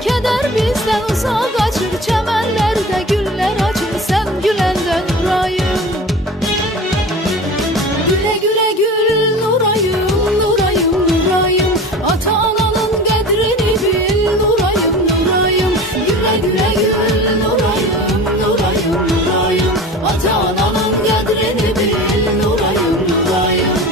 keder bizden uzak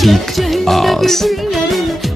Cehcehinde Ağız.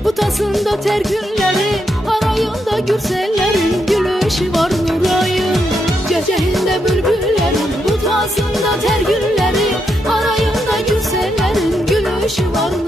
Butasında ter günlerin Arayında gürsellerin Gülüşü var Nuray'ın Cehcehinde bülbüllerin Butasında ter günlerin Arayında gürsellerin Gülüşü var Nuray'ın